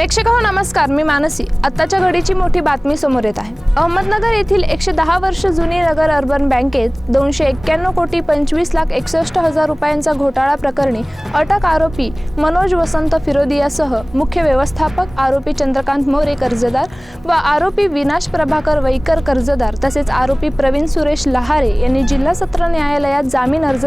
प्रेक्षक हो नमस्कार. मी मानसी. आत्ताच्या घडीची मोठी बातमी समोर येत आहे. अहमदनगर येथील एकशे दहा वर्ष जुनी नगर अर्बन बँकेत दोनशे एक्क्याण्णव कोटी पंचवीस लाख एकसष्ट हजार रुपयांचा घोटाळा प्रकरणी अटक आरोपी मनोज वसंत फिरोदियासह मुख्य व्यवस्थापक आरोपी चंद्रकांत मोरे कर्जदार व आरोपी विनाश प्रभाकर वैकर कर्जदार तसेच आरोपी प्रवीण सुरेश लहारे यांनी जिल्हा सत्र न्यायालयात जामीन अर्ज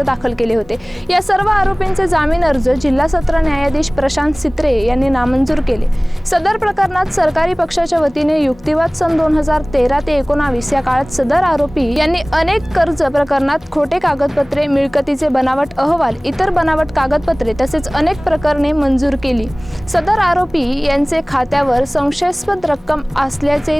दाखल केले होते. या सर्व आरोपींचे जामीन अर्ज जिल्हा सत्र न्यायाधीश प्रशांत सित्रे यांनी नामंजूर केले. सदर प्रकरणात सरकारी पक्षाच्या वतीने युक्तिवाद सन दोन हजार तेरा ते एकोणावीस या काळात सदर आरोपी यांनी अनेक कर्ज प्रकरणात खोटे कागदपत्रे मिळकतीचे बनावट अहवाल इतर बनावट कागदपत्रे तसेच अनेक प्रकरणे मंजूर केली. सदर आरोपी यांचे खात्यावर संशयास्पद रक्कम असल्याचे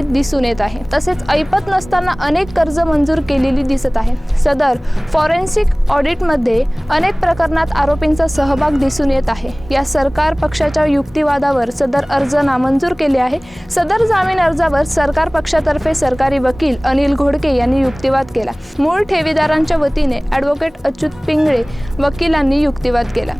दिसून येत आहे. तसेच ऐपत नसताना अनेक कर्ज मंजूर केलेली दिसत आहे. सदर फॉरेन्सिक ऑडिटमध्ये अनेक प्रकरणात आरोपींचा सहभाग दिसून येत आहे. या सरकार पक्षाच्या युक्तिवादावर सदर अर्ज नामंजूर केले आहे. सदर जामीन अर्जावर सरकार पक्षातर्फे सरकारी वकील अनिल घोडके यांनी युक्तिवाद केला. मूळ ठेवीदारांच्या वतीने ॲडव्होकेट अच्युत पिंगळे वकिलांनी युक्तिवाद केला.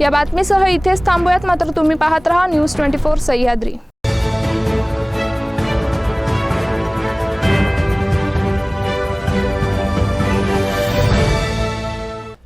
या बातमीसह इथेच थांबूयात. मात्र तुम्ही पाहत रहा न्यूज ट्वेंटी फोर सह्याद्री.